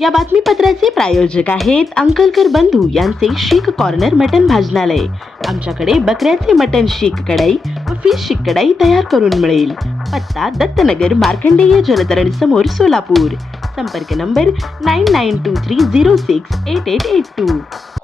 या बातमीपत्राचे प्रायोजक आहेत अंकलकर बंधू यांचे शीख कॉर्नर मटन भाजनालय. आमच्याकडे बकऱ्याचे मटन शीख कढाई व फिश शीख कढाई तयार करून मिळेल. पत्ता दत्तनगर मार्कंडेय जलतरण समोर सोलापूर. संपर्क number nine nine two three zero six eight eight eight two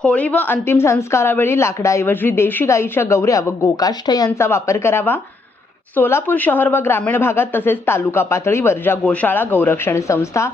Holi व अंतिम संस्कारावेळी लाकडाऐवजी देशी गाईच्या गौऱ्या व गोकाष्ठ यांचा वापर करावा. सोलापूर शहर व ग्रामीण भागात तसेच तालुका पातळीवर ज्या गोशाळा गौरक्षण संस्था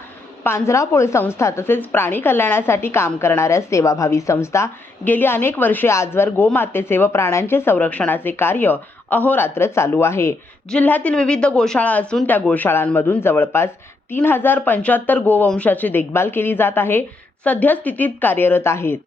पांजरापोळ संस्था तसेच प्राणी कल्याणासाठी काम करणाऱ्या सेवाभावी संस्था गेली अनेक वर्षे आजवर गोमातेचे व प्राण्यांचे संरक्षणाचे कार्य अहोरात्र चालू आहे. जिल्ह्यातील विविध गोशाळा असून त्या गोशाळांमधून जवळपास तीन हजार पंच्याहत्तर गोवंशाची देखभाल केली जात आहे. सद्यस्थितीत कार्यरत आहेत.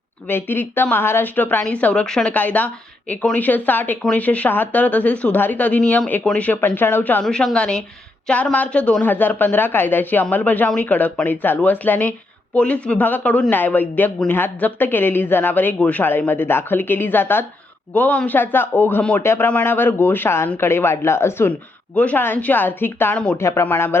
व्यतिरिक्त महाराष्ट्र प्राणी संरक्षण कायदा एकोणीसशे साठ एकोणीसशे शहात्तर तसेच सुधारित अधिनियम एकोणीसशे पंच्याण्णवच्या अनुषंगाने चार मार्च दोन हजार पंधरा कायद्याची अंमलबजावणी कडकपणे चालू असल्याने पोलीस विभागाकडून न्यायवैद्यक गुन्ह्यात जप्त केलेली जनावरे गोशाळेमध्ये दाखल केली जातात. गोवंशाचा ओघ मोठ्या प्रमाणावर गोशाळांकडे वाढला असून गोशाळांची आर्थिक ताण मोठ्या प्रमाणावर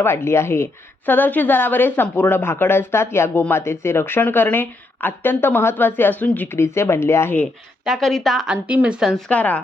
वाढली आहे. सदरची जनावरे संपूर्ण भाकड असतात. या गोमातेचे रक्षण करणे अत्यंत महत्त्वाचे असून जिकरीचे बनले आहे. त्याकरिता अंतिम संस्कारा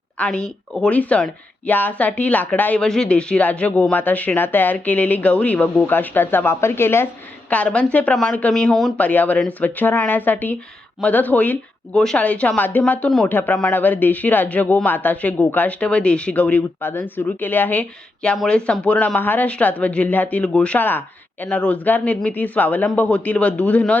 आणि होळी सण यासाठी लाकडाऐवजी देशी राज्य गोमाता शेणा तयार केलेली गौरी व गोकाष्टाचा वापर केल्यास कार्बनचे प्रमाण कमी होऊन पर्यावरण स्वच्छ राहण्यासाठी मदत होईल. गोशाळेच्या माध्यमातून मोठ्या प्रमाणावर देशी राज्य गोमाताचे गोकाष्ट व देशी गौरी उत्पादन सुरू केले आहे. यामुळे संपूर्ण महाराष्ट्रात व जिल्ह्यातील गोशाळा यांना रोजगार निर्मिती स्वावलंब होतील व दूध न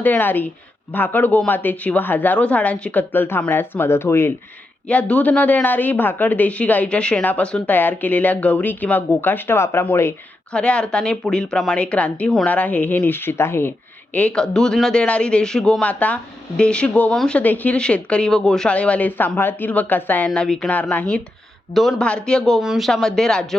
देणारी भाकड गोमातेची व हजारो झाडांची कत्तल थांबण्यास मदत होईल. या दूध न देणारी भाकड देशी गाईच्या शेणापासून तयार केलेल्या गौरी किंवा गोकाष्ट वापरामुळे खऱ्या अर्थाने पुढील प्रमाणे क्रांती होणार आहे हे निश्चित आहे. एक दूध न देणारी देशी गोमाता देशी गोवंश देखील शेतकरी व गोशाळेवाले सांभाळतील व कसायांना विकणार नाहीत. दोन भारतीय गोवंशामध्ये राज्य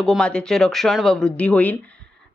गोमातेचे रक्षण व वृद्धी होईल.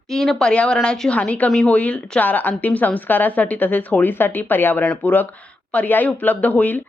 तीन पर्यावरणाची हानी कमी होईल. चार अंतिम संस्कारासाठी तसेच होळीसाठी पर्यावरणपूरक पर्याय उपलब्ध होईल.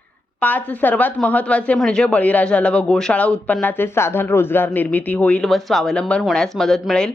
पाच सर्वात महत्त्वाचे म्हणजे बळीराजाला व गोशाळा उत्पन्नाचे साधन रोजगार निर्मिती होईल व स्वावलंबन होण्यास मदत मिळेल.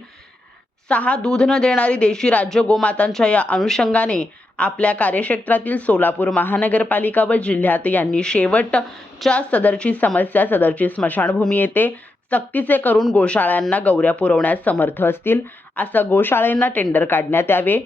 सहा दूध न देणारी देशी राज्य गोमातांच्या या अनुषंगाने आपल्या कार्यक्षेत्रातील सोलापूर महानगरपालिका व जिल्ह्यात यांनी शेवटच्या सदरची समस्या सदरची स्मशानभूमी येते. सक्तीचे करून गोशाळांना गौऱ्या पुरवण्यास समर्थ असतील असं गोशाळेंना टेंडर काढण्यात यावे.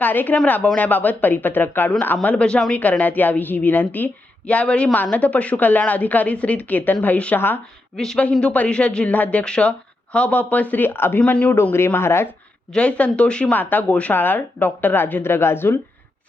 कार्यक्रम राबवण्याबाबत परिपत्रक काढून अंमलबजावणी करण्यात यावी ही विनंती. यावेळी मानद पशुकल्याण अधिकारी श्री केतनभाई शहा विश्व हिंदू परिषद जिल्हाध्यक्ष ह ब प श्री अभिमन्यू डोंगरे महाराज जय संतोषी माता गोशाळा डॉक्टर राजेंद्र गाजूल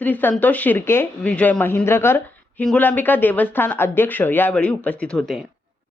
श्री संतोष शिर्के विजय महिंद्रकर हिंगुलांबिका देवस्थान अध्यक्ष यावेळी उपस्थित होते.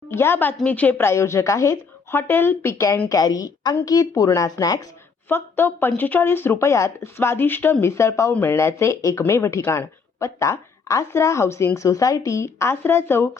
या बातमीचे प्रायोजक आहेत hotel pick and carry Ankit Purna snacks फक्त पंचेचाळीस रुपयात स्वादिष्ट मिसळपाव मिळण्याचे एकमेव ठिकाण पत्ता આસરા હાઉસિંગ સોસાયટી આસરા ચૌક